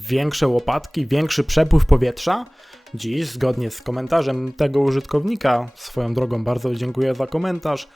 większe łopatki, większy przepływ powietrza? Dziś, zgodnie z komentarzem tego użytkownika, swoją drogą bardzo dziękuję za komentarz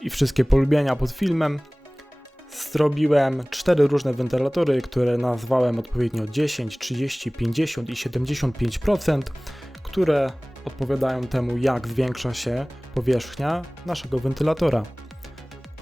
i wszystkie polubienia pod filmem, zrobiłem cztery różne wentylatory, które nazwałem odpowiednio 10, 30, 50 i 75%, które odpowiadają temu, jak zwiększa się powierzchnia naszego wentylatora.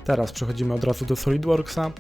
Teraz przechodzimy od razu do SolidWorksa.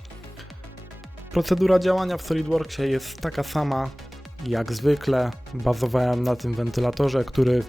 Procedura działania w SolidWorksie jest taka sama jak zwykle. Bazowałem na tym wentylatorze, który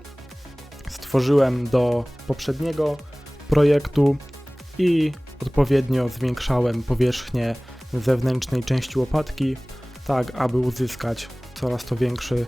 stworzyłem do poprzedniego projektu i odpowiednio zwiększałem powierzchnię zewnętrznej części łopatki, tak aby uzyskać coraz to większy,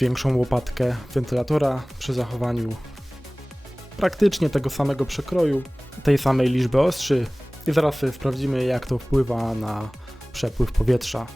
większą łopatkę wentylatora przy zachowaniu praktycznie tego samego przekroju, tej samej liczby ostrzy i zaraz sprawdzimy jak to wpływa na przepływ powietrza.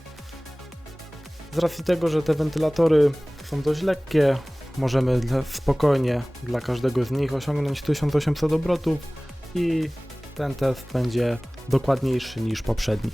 Z racji tego, że te wentylatory są dość lekkie, możemy spokojnie dla każdego z nich osiągnąć 1800 obrotów i ten test będzie dokładniejszy niż poprzedni.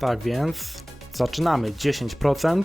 Tak więc zaczynamy 10%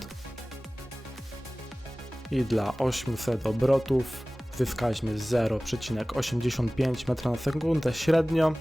i dla 800 obrotów zyskaliśmy 0,85 m na sekundę średnio.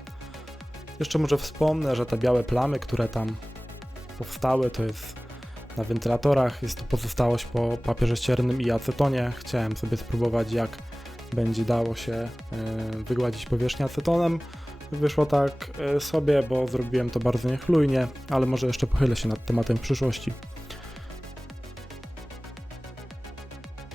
Jeszcze może wspomnę, że te białe plamy, które tam powstały, to jest na wentylatorach, jest to pozostałość po papierze ściernym i acetonie. Chciałem sobie spróbować, jak będzie dało się e, wygładzić powierzchnię acetonem. Wyszło tak e, sobie, bo zrobiłem to bardzo niechlujnie, ale może jeszcze pochylę się nad tematem w przyszłości.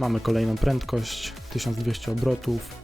Mamy kolejną prędkość 1200 obrotów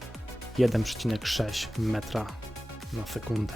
1,6 metra na sekundę.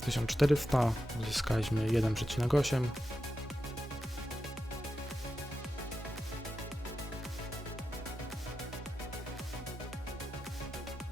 1400 uzyskaliśmy 1,8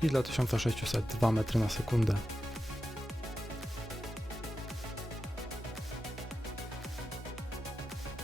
i dla 1600 2 metry na sekundę.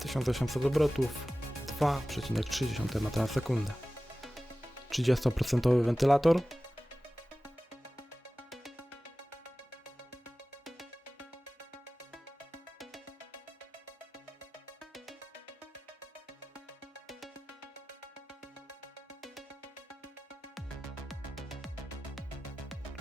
1800 obrotów 2,3 metra na sekundę. 30% wentylator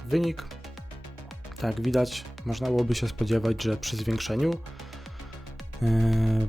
Wynik, tak widać, można byłoby się spodziewać, że przy zwiększeniu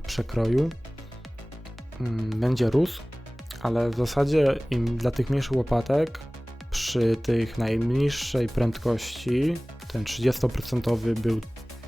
przekroju yy, będzie rósł, ale w zasadzie im dla tych mniejszych łopatek przy tych najniższej prędkości ten 30% był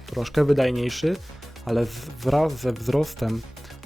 troszkę wydajniejszy, ale wraz ze wzrostem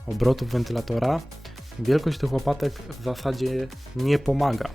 obrotów wentylatora wielkość tych łopatek w zasadzie nie pomaga.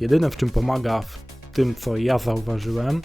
Jedyne w czym pomaga w tym co ja zauważyłem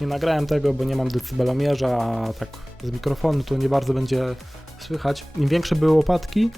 nie nagrałem tego, bo nie mam decybelomierza, a tak z mikrofonu to nie bardzo będzie słychać. Im większe były łopatki,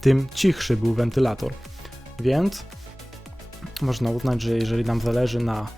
tym cichszy był wentylator. Więc można uznać, że jeżeli nam zależy na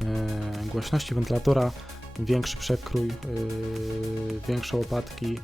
yy, głośności wentylatora, większy przekrój, yy, większe łopatki,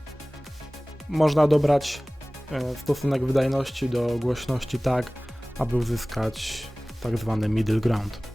można dobrać yy, stosunek wydajności do głośności tak, aby uzyskać tak zwany middle ground.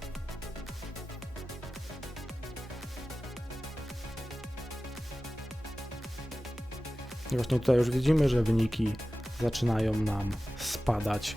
Właśnie tutaj już widzimy, że wyniki zaczynają nam spadać.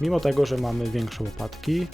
Mimo tego, że mamy większe łopatki,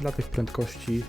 dla tych prędkości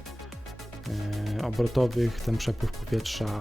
yy, obrotowych ten przepływ powietrza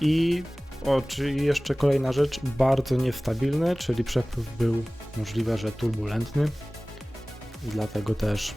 i o, czyli jeszcze kolejna rzecz, bardzo niestabilny, czyli przepływ był możliwe, że turbulentny i dlatego też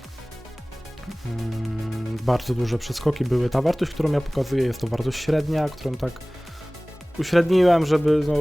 yy, bardzo duże przeskoki były. Ta wartość, którą ja pokazuję jest to wartość średnia, którą tak uśredniłem, żeby no,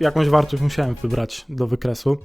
jakąś wartość musiałem wybrać do wykresu.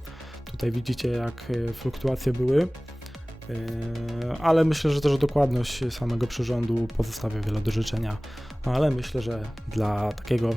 Tutaj widzicie, jak e, fluktuacje były, e, ale myślę, że też dokładność samego przyrządu pozostawia wiele do życzenia, ale myślę, że dla takiego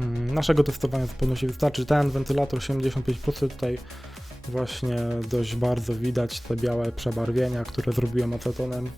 mm, naszego testowania zupełności wystarczy. Ten wentylator 75% tutaj właśnie dość bardzo widać te białe przebarwienia, które zrobiłem acetonem.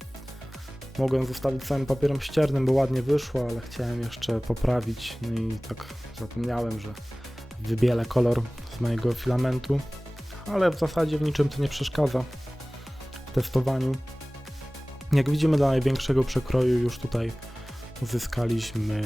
Mogłem zostawić samym papierem ściernym, bo ładnie wyszło, ale chciałem jeszcze poprawić no i tak zapomniałem, że wybielę kolor z mojego filamentu, ale w zasadzie w niczym to nie przeszkadza w testowaniu. Jak widzimy dla największego przekroju już tutaj uzyskaliśmy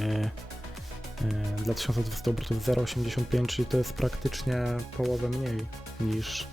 e, dla 1200 obrotów 0,85, czyli to jest praktycznie połowę mniej niż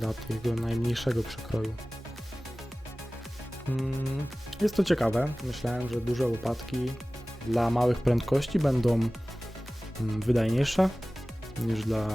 dla tego najmniejszego przekroju. Mm, Jest to ciekawe. Myślałem, że duże łopatki dla małych prędkości będą mm, wydajniejsze niż dla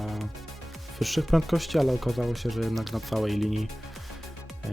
wyższych prędkości, ale okazało się, że jednak na całej linii e,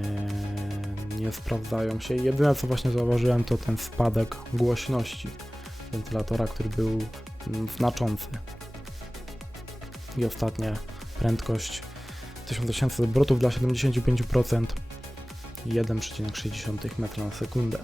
nie sprawdzają się. Jedyne co właśnie zauważyłem to ten spadek głośności wentylatora, który był mm, znaczący. I ostatnia prędkość 1800 obrotów dla 75% 1,6 m na sekundę.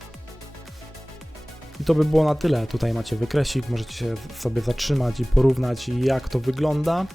I to by było na tyle. Tutaj macie wykresik, możecie sobie zatrzymać i porównać jak to wygląda.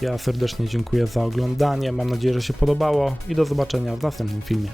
Ja serdecznie dziękuję za oglądanie, mam nadzieję, że się podobało i do zobaczenia w następnym filmie.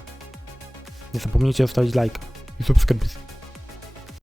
Nie zapomnijcie zostawić lajka i subskrypcji.